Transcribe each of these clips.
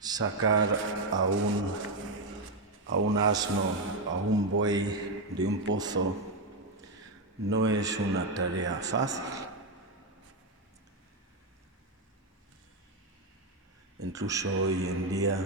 sacar a un, a un asno, a un buey de un pozo, no es una tarea fácil. Incluso hoy en día,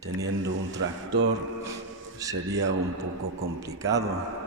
teniendo un tractor, sería un poco complicado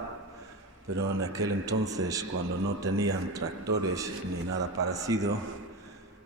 pero en aquel entonces, cuando no tenían tractores ni nada parecido,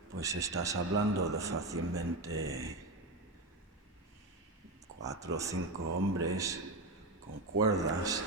pues estás hablando de fácilmente cuatro o cinco hombres con cuerdas,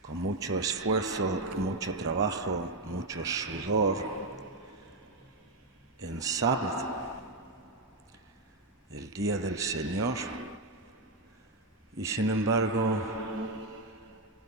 con mucho esfuerzo, mucho trabajo, mucho sudor, en sábado, el día del Señor, y sin embargo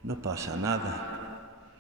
no pasa nada.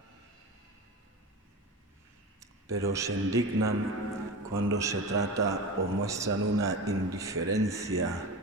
Pero se indignan cuando se trata o muestran una indiferencia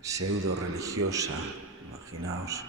pseudo religiosa, imaginaos,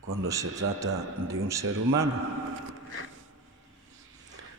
cuando se trata de un ser humano.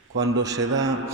Cuando se da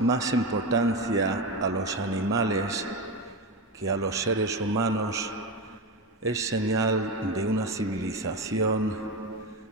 más importancia a los animales que a los seres humanos, es señal de una civilización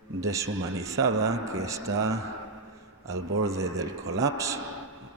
deshumanizada que está al borde del colapso,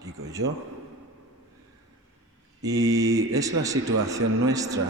digo yo. Y es la situación nuestra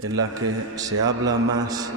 en la que se habla más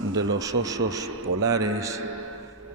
de los osos polares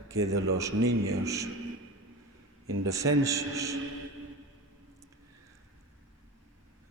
que de los niños indefensos.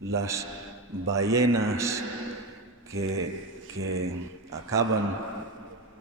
Las ballenas que, que acaban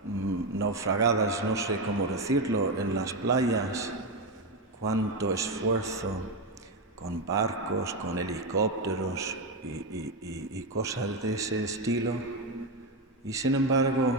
Mm, naufragadas, no sé cómo decirlo, en las playas, cuánto esfuerzo con barcos, con helicópteros y, cosas de ese estilo. Y sin embargo,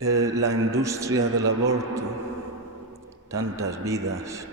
eh, la industria del aborto, tantas vidas,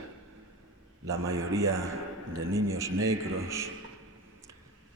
la mayoría de niños negros,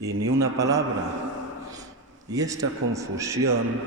y ni una palabra y esta confusión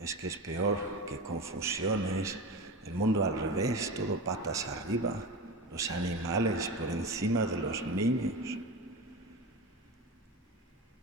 es que es peor que confusiones, el mundo al revés, todo patas arriba, los animales por encima de los niños.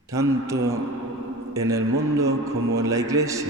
Tanto en el mundo como en la iglesia.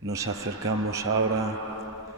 Nos acercamos ahora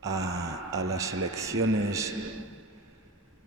a, las elecciones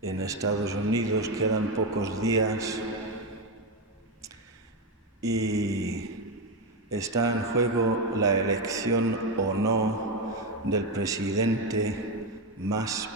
en Estados Unidos, quedan pocos días y está en juego la elección o no del presidente más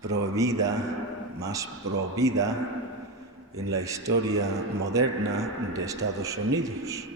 provida, más provida en la historia moderna de Estados Unidos.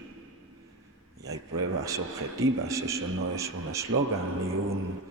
Y hay pruebas objetivas, eso no es un eslogan ni, un,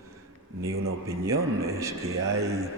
ni una opinión, es que hay,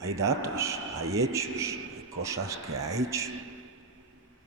hay datos, hay hechos, hay cosas que ha hecho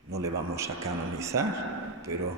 no le vamos a canonizar, pero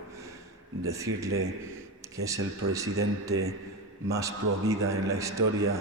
decirle que es el presidente más provida en la historia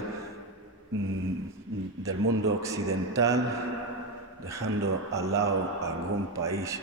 del mundo occidental, dejando al lado algún país,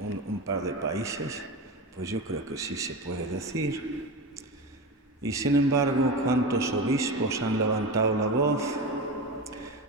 un, un par de países, pues yo creo que sí se puede decir. Y sin embargo, ¿cuántos obispos han levantado la voz?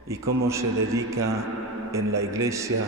¿Y cómo se dedica en la iglesia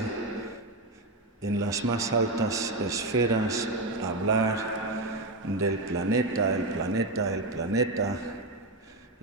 en las más altas esferas hablar del planeta, el planeta, el planeta,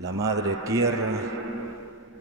la madre tierra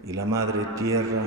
y la madre tierra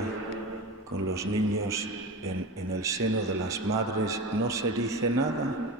con los niños en, el seno de las madres no se dice nada.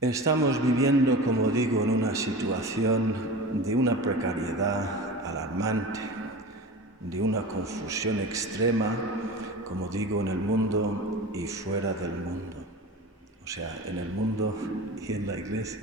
Estamos viviendo, como digo, en una situación de una precariedad alarmante, de una confusión extrema como digo, en el mundo y fuera del mundo. O sea, en el mundo y en la iglesia.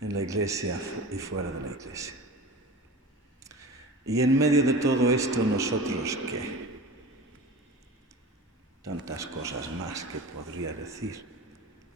En la iglesia y fuera de la iglesia. Y en medio de todo esto, nosotros qué? Tantas cosas más que podría decir.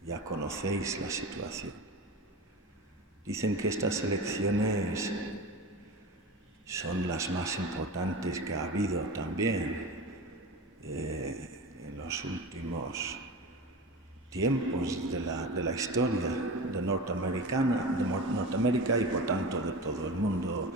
Ya conocéis la situación. Dicen que estas elecciones son las más importantes que ha habido también eh, en los últimos tiempos de la, de la historia de, norteamericana, de Norteamérica y por tanto de todo el mundo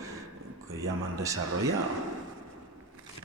que, han desarrollado,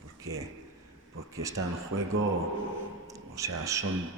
porque, porque está en juego, o sea, son,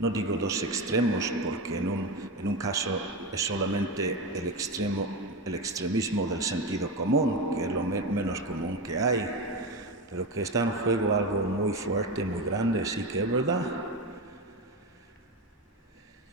no digo dos extremos, porque en un, en un caso es solamente el extremo, el extremismo del sentido común, que es lo menos común que hay, pero que está en juego algo muy fuerte, muy grande, sí que es verdad.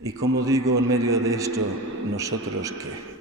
Y como digo, en medio de esto, nosotros qué?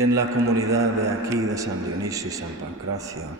En la comunidad de aquí de San Dionisio y San Pancracio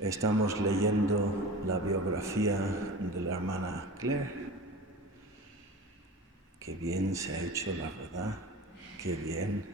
estamos leyendo la biografía de la hermana Claire. Qué bien se ha hecho, la verdad, qué bien.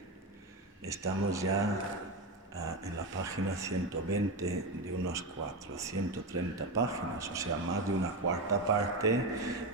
Estamos ya ah, en la página 120 de unos 430 páginas, o sea, más de una cuarta parte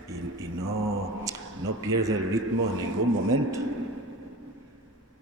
y, y no, no pierde el ritmo en ningún momento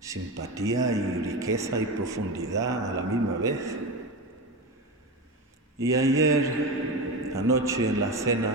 simpatía y riqueza y profundidad a la misma vez. Y ayer, anoche en la cena,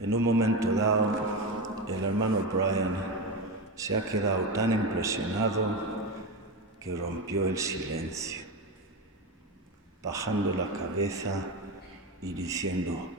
en un momento dado, el hermano Brian se ha quedado tan impresionado que rompió el silencio, bajando la cabeza y diciendo,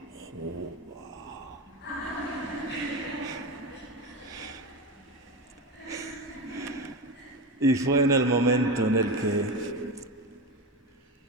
Y fue en el momento en el que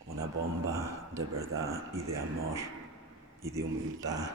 una bomba de verdad y de amor y de humildad.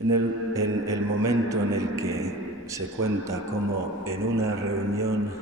En el, el momento en el que se cuenta como en una reunión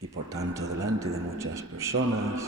y por tanto delante de muchas personas,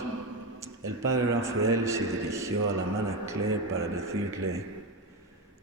el padre Rafael se dirigió a la mano Claire para decirle,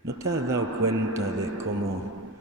¿No te has dado cuenta de cómo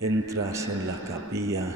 entras en la capilla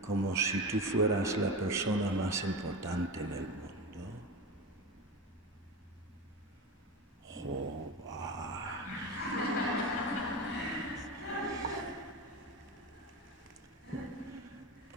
como si tú fueras la persona más importante en el mundo?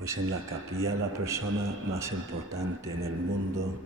Pues en la capilla la persona más importante en el mundo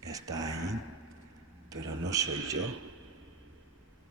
está ahí, pero no soy yo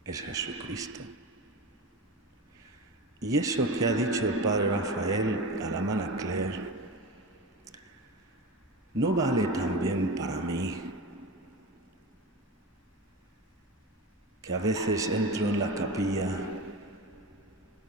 es Jesucristo. Y eso que ha dicho el Padre Rafael a la mana Claire, ¿no vale también para mí? Que a veces entro en la capilla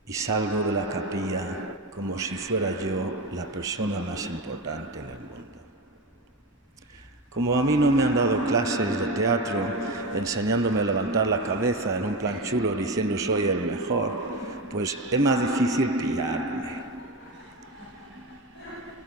y salgo de la capilla como si fuera yo la persona más importante en el mundo. Como a mí no me han dado clases de teatro enseñándome a levantar la cabeza en un plan chulo diciendo soy el mejor, pues es más difícil pillarme,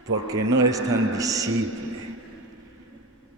porque no es tan visible,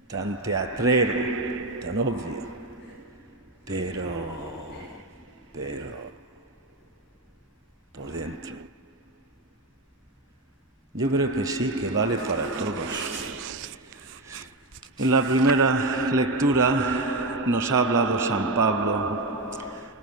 tan teatrero, tan obvio, pero, pero, por dentro. Yo creo que sí, que vale para todos. En la primera lectura nos ha hablado San Pablo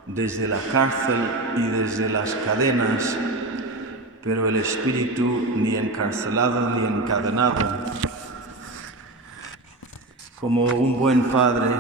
desde la cárcel y desde las cadenas, pero el espíritu ni encarcelado ni encadenado. Como un buen padre,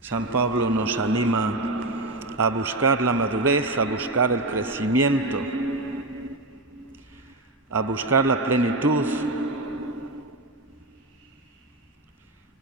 San Pablo nos anima a buscar la madurez, a buscar el crecimiento, a buscar la plenitud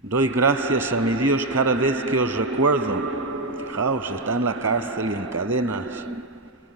Doy gracias a mi Dios cada vez que os recuerdo. Fijaos, está en la cárcel y en cadenas.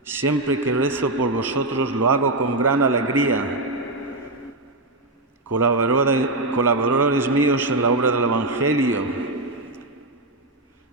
Siempre que rezo por vosotros lo hago con gran alegría. Colaboradores míos en la obra del Evangelio.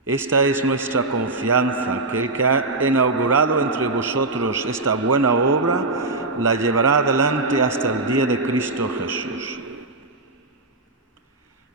Esta es nuestra confianza, que el que ha inaugurado entre vosotros esta buena obra la llevará adelante hasta el día de Cristo Jesús.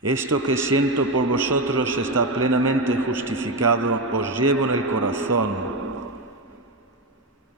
Esto que siento por vosotros está plenamente justificado, os llevo en el corazón,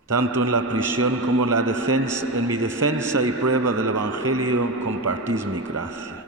tanto en la prisión como en, la defensa, en mi defensa y prueba del Evangelio compartís mi gracia.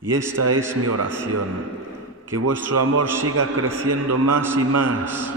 Y esta es mi oración, que vuestro amor siga creciendo más y más.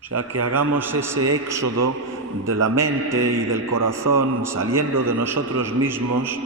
O sea, que hagamos ese éxodo de la mente y del corazón, saliendo de nosotros mismos,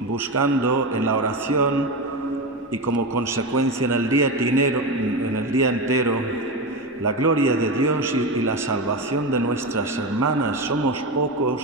buscando en la oración y como consecuencia en el día, en el día entero la gloria de Dios y la salvación de nuestras hermanas. Somos pocos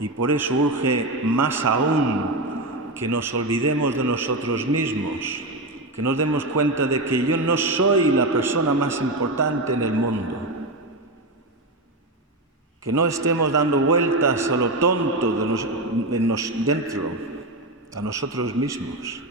y por eso urge más aún que nos olvidemos de nosotros mismos, que nos demos cuenta de que yo no soy la persona más importante en el mundo, que no estemos dando vueltas a lo tonto de dentro, a nosotros mismos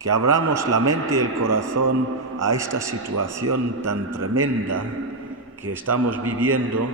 que abramos la mente y el corazón a esta situación tan tremenda que estamos viviendo,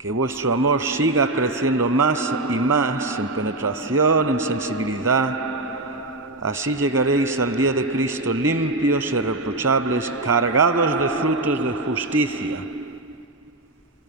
que vuestro amor siga creciendo más y más en penetración, en sensibilidad. Así llegaréis al día de Cristo limpios y irreprochables, cargados de frutos de justicia,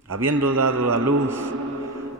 habiendo dado a luz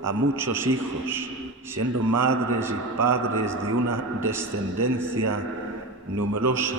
a muchos hijos siendo madres y padres de una descendencia numerosa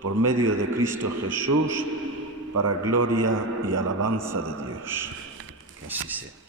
por medio de Cristo Jesús, para gloria y alabanza de Dios. Que así sea.